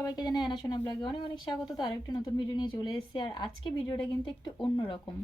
সবাইকে জানাই অ্যানাশোনা ব্লগে অনেক অনেক স্বাগত। তো আরেকটি নতুন ভিডিও নিয়ে চলে এসেছি। আর আজকে ভিডিওটা কিন্তু একটু অন্যরকম।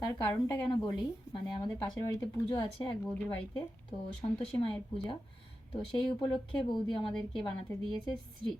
তার কারণটা কেন বলি? মানে আমাদের পাশের বাড়িতে পুজো আছে, এক বৌদির বাড়িতে। তো সন্তোষী মায়ের পূজা। তো সেই উপলক্ষে বৌদি আমাদেরকে বানাতে দিয়েছে শ্রী।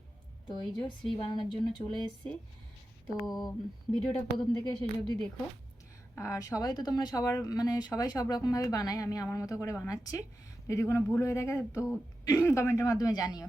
তো এই যে শ্রী বানানোর জন্য চলে এসেছি। তো ভিডিওটা প্রথম থেকে শেষ অবধি দেখো। আর সবাই তো তোমরা সবার মানে সবাই সব রকমভাবে বানায়। আমি আমার মতো করে বানাচ্ছি। যদি কোনো ভুল হয়ে থাকে তো কমেন্টের মাধ্যমে জানিও।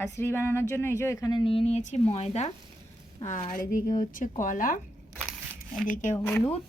আর শ্রী বানানোর জন্য এই যে এখানে নিয়ে নিয়েছি ময়দা। আর এদিকে হচ্ছে কলা, এদিকে হলুদ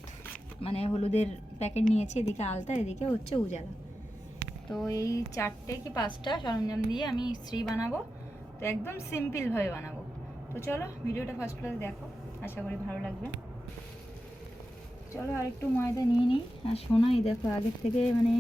মানে হলুদের প্যাকেট নিয়েছি, এদিকে আলতা, এদিকে হচ্ছে উজালা। তো এই চারটে কি পাঁচটা সরঞ্জাম দিয়ে আমি শ্রী বানাবো? তো একদম সিম্পলভাবে বানাবো। তো চলো ভিডিওটা ফার্স্ট ক্লাস দেখো, আশা করি ভালো লাগবে। চলো আর একটু ময়দা নিয়ে নিই। আর সোনাই দেখো আগের থেকে মানে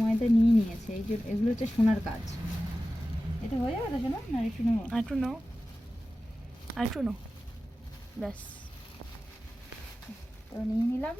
ময়দা নিয়ে নিয়েছে, এই যে এগুলো হচ্ছে সোনার কাজ। এটা হয়ে যাবে তো না আর একটু নেব। আর একটু নাও। আর একটু নাও। ব্যাস। তো নিয়ে নিলাম।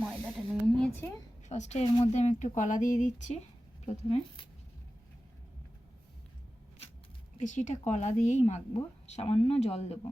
ময়দাটা নিয়ে নিয়েছি। ফার্স্টে এর মধ্যে আমি একটু কলা দিয়ে দিচ্ছি প্রথমে। বেশিটা কলা দিয়েই মাখবো সামান্য জল দেবো।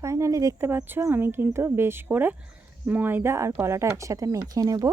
ফাইনালি দেখতে পাচ্ছ, আমি কিন্তু বেশ করে ময়দা আর কলাটা একসাথে মেখে নেব।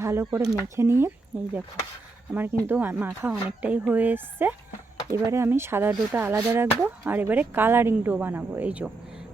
ভালো করে মেখে নিয়ে, এই দেখো, আমার কিন্তু মাখা অনেকটাই হয়ে এসছে। এবারে আমি সাদা ডোটা আলাদা রাখব আর এবারে কালারিং ডো বানাবো, এই যে।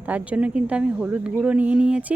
তার জন্য কিন্তু আমি হলুদ গুঁড়ো নিয়ে নিয়েছি।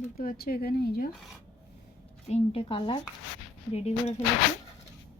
দেখতে পাচ্ছ এখানে, এই যে তিনটে কালার রেডি করে ফেলেছি।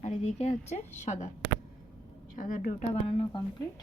আর এদিকে হচ্ছে সাদা। সাদা ডোটা বানানো কমপ্লিট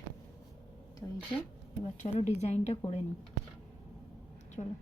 তো এই যে, এবার চলো ডিজাইনটা করে নিই। চলো।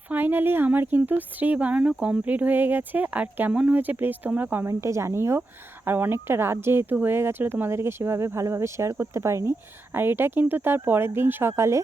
ফাইনালি আমার কিন্তু শ্রী বানানো কমপ্লিট হয়ে গেছে। আর কেমন হয়েছে প্লিজ তোমরা কমেন্টে জানিও। আর অনেকটা রাত যেহেতু হয়ে গেছিল, তোমাদেরকে সেভাবে ভালোভাবে শেয়ার করতে পারিনি। আর এটা কিন্তু তার পরের দিন সকালে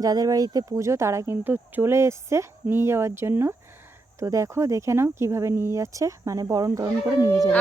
যাদের বাড়িতে পুজো, তারা কিন্তু চলে এসছে নিয়ে যাওয়ার জন্য। তো দেখো দেখে নাও কীভাবে নিয়ে যাচ্ছে। মানে বরণ টরণ করে নিয়ে যাবে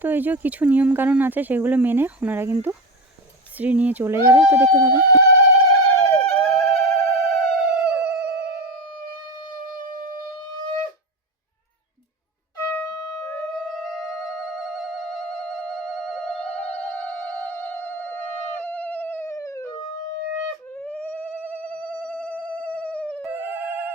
তো এই যে কিছু নিয়ম কানুন আছে সেগুলো মেনে ওনারা কিন্তু শ্রী নিয়ে চলে যাবে। তো দেখতে পাবো।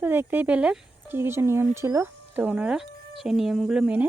তো দেখতেই পেলে, কিছু কিছু নিয়ম ছিল তো ওনারা সেই নিয়মগুলো মেনে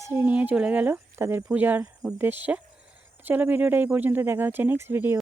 শ্রী নিয়ে চলে গেল তাদের পূজার উদ্দেশ্যে। তো চলো ভিডিওটা এই পর্যন্ত, দেখা হচ্ছে নেক্সট ভিডিও